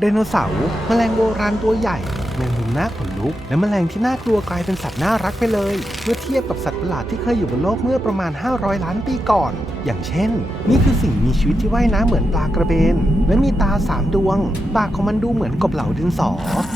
ไดโนเสาร์แมลงโบราณตัวใหญ่แมงมุมน่าขนลุก และแมลงที่น่ากลัวกลายเป็นสัตว์น่ารักไปเลย เมื่อเทียบกับสัตว์ประหลาดที่เคยอยู่บนโลกเมื่อประมาณ 500 ล้านปีก่อน อย่างเช่น นี่คือสิ่งมีชีวิตที่ว่ายน้ำเหมือนปลากระเบน และมีตาสามดวง ปากของมันดูเหมือนกบเหล่าดินสอ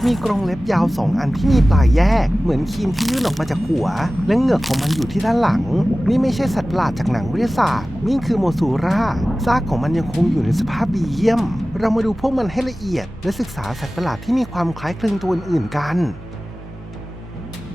มีกรงเล็บยาวสองอันที่มีปลายแยก เหมือนครีมที่ยื่นออกมาจากหัว และเหงือกของมันอยู่ที่ด้านหลัง นี่ไม่ใช่สัตว์ประหลาดจากหนังวิทยาศาสตร์ นี่คือโมซูราซากของมันยังคงอยู่ในสภาพดีเยี่ยม เรามาดูพวกมันให้ละเอียด และศึกษาสัตว์ประหลาดที่มีความคล้ายคลึงตัวอื่นๆกัน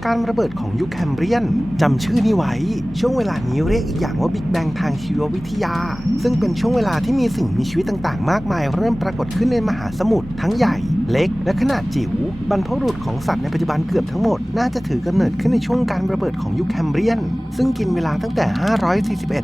การระเบิดของยุคแคมเบรียนจำชื่อนี้ไว้ ช่วงเวลานี้เรียกอีกอย่างว่าบิ๊กแบงทางชีววิทยา ซึ่งเป็นช่วงเวลาที่มีสิ่งมีชีวิตต่างๆ มากมาย เริ่มปรากฏขึ้นในมหาสมุทรทั้งใหญ่เล็ก และขนาดจิ๋วบรรพบุรุษของสัตว์ในปัจจุบันเกือบทั้งหมด น่าจะถือกำเนิดขึ้นในช่วงการระเบิดของยุคแคมเบรียน ซึ่งกินเวลาตั้งแต่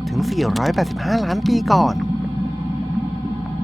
541 ถึง 485 ล้านปีก่อน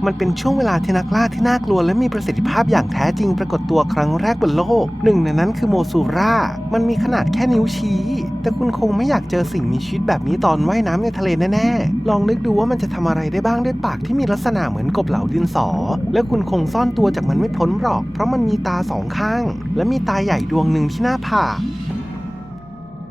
มันเป็นช่วงเวลาที่นักล่าที่น่ากลัวและมีประสิทธิภาพอย่างแท้จริงปรากฏตัวครั้งแรกบนโลก หนึ่งในนั้นคือโมซูรา มันมีขนาดแค่นิ้วชี้ แต่คุณคงไม่อยากเจอสิ่งมีชีวิตแบบนี้ตอนว่ายน้ำในทะเลแน่ๆ ลองนึกดูว่ามันจะทำอะไรได้บ้างด้วยปากที่มีลักษณะเหมือนกบเหลาดินสอ และคุณคงซ่อนตัวจากมันไม่พ้นหรอก เพราะมันมีตาสองข้าง และมีตาใหญ่ดวงหนึ่งที่หน้าผาก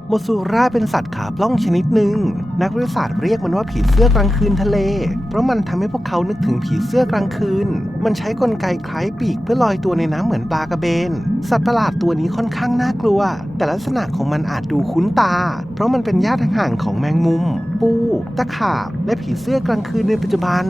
โมซูราเป็นสัตว์ขาปล้องชนิดหนึ่ง นักวิทยาศาสตร์เรียกมันว่าผีเสื้อกลางคืนทะเล เพราะมันทำให้พวกเขานึกถึงผีเสื้อกลางคืน มันใช้กลไกคล้ายปีกเพื่อลอยตัวในน้ำเหมือนปลากระเบน สัตว์ประหลาดตัวนี้ค่อนข้างน่ากลัว แต่ลักษณะของมันอาจดูคุ้นตา เพราะมันเป็นญาติห่างของแมงมุม ปู ตะขาบ และผีเสื้อกลางคืนในปัจจุบัน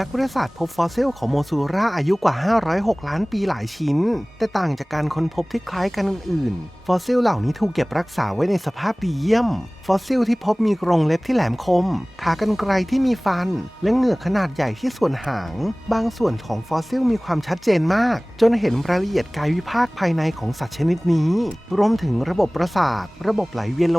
นักวิทยาศาสตร์พบฟอสซิลของโมซูราอายุกว่า 506 ล้านปีหลายชิ้น แต่ต่างจากการค้นพบที่คล้ายกันอื่นๆฟอสซิลเหล่านี้ถูกเก็บรักษาไว้ในสภาพดีเยี่ยม ฟอสซิลที่พบมีกรงเล็บที่แหลมคม ขากรรไกรที่มีฟัน และเหงือกขนาดใหญ่ที่ส่วนหาง บางส่วนของฟอสซิลมีความชัดเจนมาก จนเห็นรายละเอียดกายวิภาคภายในของสัตว์ชนิดนี้ รวมถึงระบบประสาท ระบบไหลเวียนโล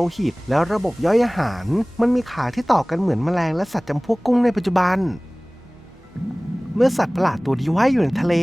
หิต และระบบย่อยอาหาร มันมีขาที่ต่อกันเหมือนแมลงและสัตว์จำพวกกุ้งในปัจจุบัน เมื่อสัตว์ประหลาดตัวนี้ว่ายอยู่ในทะเล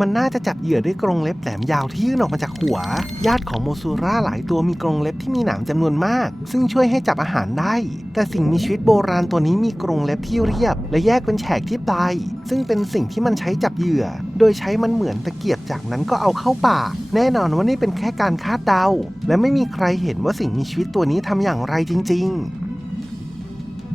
มันน่าจะจับเหยื่อด้วยกรงเล็บแหลมยาวที่ยื่นออกมาจากหัว ญาติของโมซูราหลายตัวมีกรงเล็บที่มีหนามจำนวนมาก ซึ่งช่วยให้จับอาหารได้ แต่สิ่งมีชีวิตโบราณตัวนี้มีกรงเล็บที่เรียบ และแยกเป็นแฉกที่ปลายซึ่งเป็นสิ่งที่มันใช้จับเหยื่อ โดยใช้มันเหมือนตะเกียบจากนั้นก็เอาเข้าปาก แน่นอนว่านี่เป็นแค่การคาดเดา และไม่มีใครเห็นว่าสิ่งมีชีวิตตัวนี้ทำอย่างไรจริง ๆ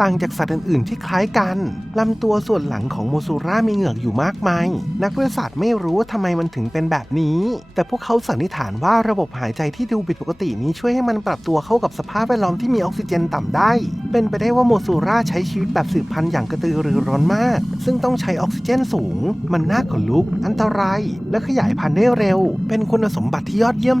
ต่างจากสัตว์อื่นๆ ที่คล้ายกันลำตัวส่วนหลังของโมซูรามีเหงือกอยู่มากมาย นักวิทยาศาสตร์ไม่รู้ว่าทำไมมันถึงเป็นแบบนี้ แต่พวกเขาสันนิษฐานว่าระบบหายใจที่ดูผิดปกตินี้ช่วยให้มันปรับตัวเข้ากับสภาพแวดล้อมที่มีออกซิเจนต่ำได้ เป็นไปได้ว่าโมซูราใช้ชีวิตแบบสืบพันธุ์อย่างกระตือรือร้นมาก ซึ่งต้องใช้ออกซิเจนสูง มันน่าขนลุก อันตราย และขยายพันธุ์ได้เร็ว เป็นคุณสมบัติที่ยอดเยี่ยม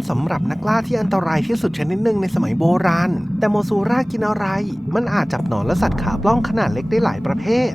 สำหรับนักล่าที่อันตรายที่สุดชนิดหนึ่งในสมัยโบราณ แต่โมซูรากินอะไร มันอาจจับหนอนและสัตว์ขาปล้องขนาดเล็กได้หลายประเภท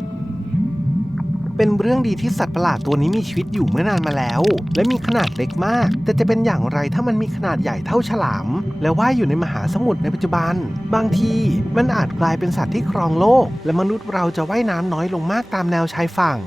เป็นเรื่องดีที่สัตว์ประหลาดตัวนี้มีชีวิตอยู่เมื่อนานมาแล้ว และมีขนาดเล็กมาก แต่จะเป็นอย่างไรถ้ามันมีขนาดใหญ่เท่าฉลาม และว่ายอยู่ในมหาสมุทรในปัจจุบัน บางทีมันอาจกลายเป็นสัตว์ที่ครองโลก และมนุษย์เราจะว่ายน้ำน้อยลงมากตามแนวชายฝั่ง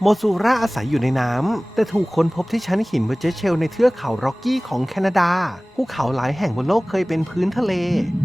โมซูราอาศัยอยู่ในน้ำ แต่ถูกค้นพบที่ชั้นหินเวเจเชลในเทือกเขาร็อกกี้ของแคนาดา ภูเขาหลายแห่งบนโลกเคยเป็นพื้นทะเล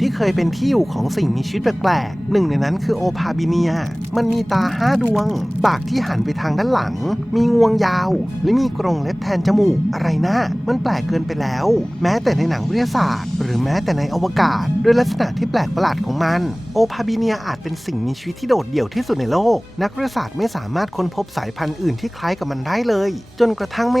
ที่เคยเป็นที่อยู่ของสิ่งมีชีวิตแปลกๆ หนึ่งในนั้นคือโอพาบิเนีย มันมีตาห้าดวง ปากที่หันไปทางด้านหลัง มีงวงยาว และมีกรงเล็บแทนจมูก อะไรนะ มันแปลกเกินไปแล้ว แม้แต่ในหนังวิทยาศาสตร์ หรือแม้แต่ในอวกาศ ด้วยลักษณะที่แปลกประหลาดของมัน โอพาบิเนียอาจเป็นสิ่งมีชีวิตที่โดดเดี่ยวที่สุดในโลก นักวิทยาศาสตร์ไม่สามารถค้นพบสายพันธุ์อื่นที่คล้ายกับมันได้เลย จนกระทั่งไม่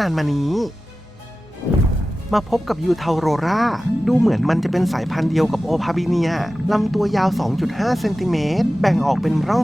นานมานี้ มาพบกับยูเทาโรราดูเหมือนมันจะเป็นสายพันธุ์เดียวกับโอพาบิเนียลำตัวยาว 2.5 เซนติเมตรแบ่งออกเป็นร่อง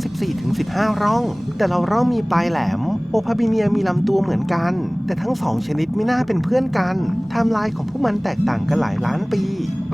14-15 ร่อง แต่ละร่องมีปลายแหลม โอพาบิเนียมีลำตัวเหมือนกัน แต่ทั้งสองชนิดไม่น่าเป็นเพื่อนกันไทม์ไลน์ของพวกมันแตกต่างกันหลายล้านปี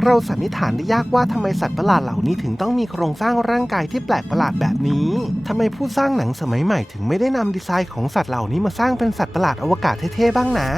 เราสันนิษฐานได้ยากว่าทำไมสัตว์ประหลาดเหล่านี้ถึงต้องมีโครงสร้างร่างกายที่แปลกประหลาดแบบนี้ทำไมผู้สร้างหนังสมัยใหม่ถึงไม่ได้นำดีไซน์ของสัตว์เหล่านี้มาสร้างเป็นสัตว์ประหลาดอวกาศเท่ๆบ้างนะ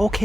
โอเค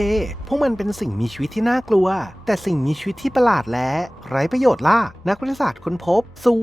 พวกมันเป็นสิ่งมีชีวิตที่น่ากลัว แต่สิ่งมีชีวิตที่ประหลาดและไร้ประโยชน์ล่ะ นักวิทยาศาสตร์ค้นพบ ซู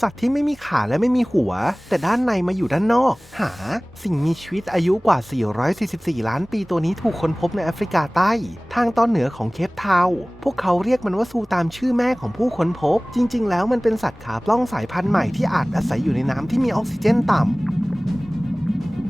สัตว์ที่ไม่มีขาและไม่มีหัว แต่ด้านในมาอยู่ด้านนอก หา สิ่งมีชีวิตอายุกว่า 444 ล้านปีตัวนี้ถูกค้นพบในแอฟริกาใต้ ทางตอนเหนือของเคปทาวพวกเขาเรียกมันว่าซูตามชื่อแม่ของผู้ค้นพบ จริง ๆ แล้วมันเป็นสัตว์ขาปล้องสายพันธุ์ใหม่ที่อาจอาศัยอยู่ในน้ำที่มีออกซิเจนต่ำ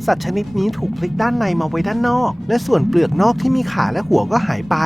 สัตว์ชนิดนี้ถูกพลิกด้านในมาไว้ด้านนอก และส่วนเปลือกนอกที่มีขาและหัวก็หายไป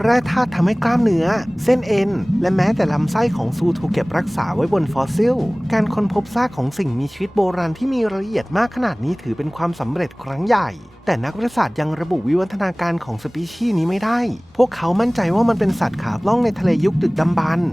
แร่ธาตุทำให้กล้ามเนื้อ เส้นเอ็น และแม้แต่ลำไส้ของซูถูกเก็บรักษาไว้บนฟอสซิล การค้นพบซากของสิ่งมีชีวิตโบราณที่มีรายละเอียดมากขนาดนี้ถือเป็นความสำเร็จครั้งใหญ่แต่นักวิทยาศาสตร์ยังระบุวิวัฒนาการของสปีชีส์นี้ไม่ได้ พวกเขามั่นใจว่ามันเป็นสัตว์ขาปล้องในทะเลยุคดึกดำบรรพ์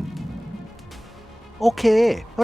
โอเค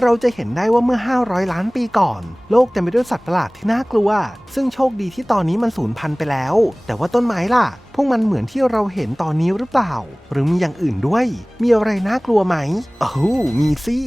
เราจะเห็นได้ว่าเมื่อ 500 ล้านปีก่อน โลกเต็มไปด้วยสัตว์ประหลาดที่น่ากลัว ซึ่งโชคดีที่ตอนนี้มันสูญพันธุ์ไปแล้ว แต่ว่าต้นไม้ล่ะ พวกมันเหมือนที่เราเห็นตอนนี้หรือเปล่า หรือมีอย่างอื่นด้วย มีอะไรน่ากลัวไหมอ้าวมีสิ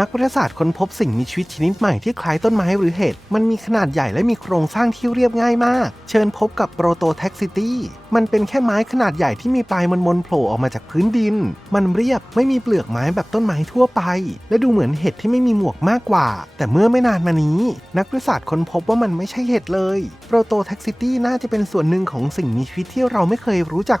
นักวิทยาศาสตร์ค้นพบสิ่งมีชีวิตชนิดใหม่ที่คล้ายต้นไม้หรือเห็ด มันมีขนาดใหญ่และมีโครงสร้างที่เรียบง่ายมาก เชิญพบกับโปรโตแท็กซิตี้มันเป็นแค่ไม้ขนาดใหญ่ที่มีปลายมนๆโผล่ออกมาจากพื้นดิน มันเรียบไม่มีเปลือกไม้แบบต้นไม้ทั่วไป และดูเหมือนเห็ดที่ไม่มีหมวกมากกว่า แต่เมื่อไม่นานมานี้ นักวิทยาศาสตร์ค้นพบว่ามันไม่ใช่เห็ดเลย โปรโตแท็กซิตี้น่าจะเป็นส่วนหนึ่งของสิ่งมีชีวิตที่เราไม่เคยรู้จัก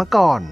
มาก่อน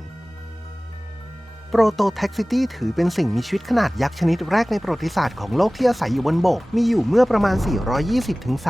โปรโตแท็กซิตี้ถือเป็นสิ่งมีชีวิตขนาดยักษ์ชนิดแรกในประวัติศาสตร์ของโลกที่อาศัยอยู่บนบก มีอยู่เมื่อประมาณ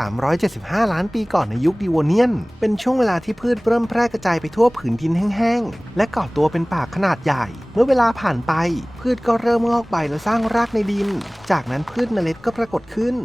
420-375 ล้านปีก่อนในยุคดิวเนียน เป็นช่วงเวลาที่พืชเริ่มแพร่กระจายไปทั่วผืนดินแห้งๆ และก่อตัวเป็นป่าขนาดใหญ่ เมื่อเวลาผ่านไป พืชก็เริ่มงอกใบและสร้างรากในดิน จากนั้นพืชเมล็ดก็ปรากฏขึ้น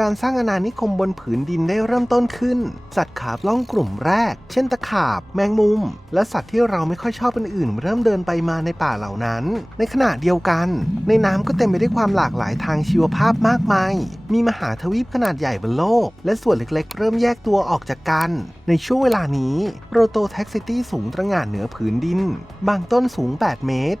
การสร้างอาณานิคมบนผืนดินได้เริ่มต้นขึ้น สัตว์ขาปล้องกลุ่มแรก เช่นตะขาบ แมงมุม และสัตว์ที่เราไม่ค่อยชอบเป็นอื่น เริ่มเดินไปมาในป่าเหล่านั้น ในขณะเดียวกัน ในน้ำก็เต็มไปด้วยความหลากหลายทางชีวภาพมากมาย มีมหาทวีปขนาดใหญ่บนโลก และส่วนเล็กๆ เริ่มแยกตัวออกจากกัน ในช่วงเวลานี้โปรโตแท็กซิตี้สูงตระหง่านเหนือผืนดิน บางต้นสูง 8 เมตร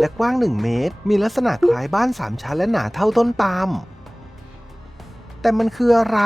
และกว้าง 1 เมตร มีลักษณะคล้ายบ้าน 3 ชั้นและหนาเท่าต้นปาล์ม แต่มันคืออะไร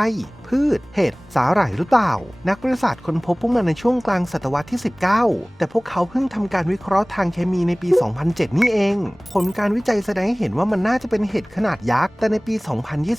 พืช เห็ด สาหร่ายหรือเปล่า นักวิทยาศาสตร์ค้นพบพวกมันในช่วงกลางศตวรรษที่ 19 แต่พวกเขาเพิ่งทำการวิเคราะห์ทางเคมีในปี 2007 นี่เอง ผลการวิจัยแสดงให้เห็นว่ามันน่าจะเป็นเห็ดขนาดยักษ์ แต่ในปี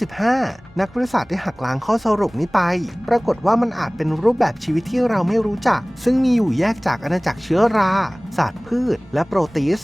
2025 นักวิทยาศาสตร์ได้หักล้างข้อสรุปนี้ไป ปรากฏว่ามันอาจเป็นรูปแบบชีวิตที่เราไม่รู้จัก ซึ่งมีอยู่แยกจากอาณาจักรเชื้อราศาสตร์พืช และโปรตีส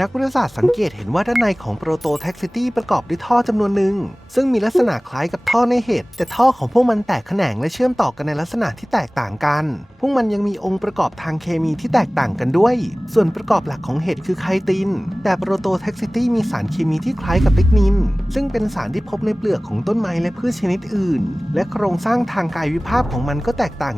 นักวิทยาศาสตร์สังเกตเห็นว่าด้านในของโปรโตแท็กซิตี้ประกอบด้วยท่อจำนวนหนึ่ง ซึ่งมีลักษณะคล้ายกับท่อในเห็ดแต่ท่อของพวกมันแตกแขนงและเชื่อมต่อกันในลักษณะที่แตกต่างกัน พวกมันยังมีองค์ประกอบทางเคมีที่แตกต่างกันด้วย ส่วนประกอบหลักของเห็ดคือไคติน แต่โปรโตแท็กซิตี้มีสารเคมีที่คล้ายกับลิกนิน ซึ่งเป็นสารที่พบในเปลือกของต้นไม้และพืชชนิดอื่น และโครงสร้างทางกายวิภาพของมันก็แตกต่าง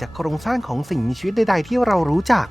จากโครงสร้างของสิ่งมีชีวิตใดๆที่เรารู้จัก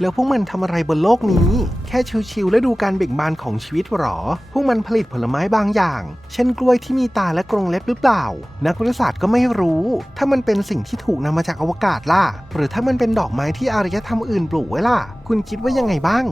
แล้วพวกมันทำอะไรบนโลกนี้ แค่ชิวๆและดูการเบ่งบานของชีวิตหรอ พวกมันผลิตผลไม้บางอย่าง เช่นกล้วยที่มีตาและกรงเล็บหรือเปล่า นักวิทยาศาสตร์ก็ไม่รู้ ถ้ามันเป็นสิ่งที่ถูกนำมาจากอวกาศล่ะ หรือถ้ามันเป็นดอกไม้ที่อารยธรรมอื่นปลูกไว้ล่ะ คุณคิดว่ายังไงบ้าง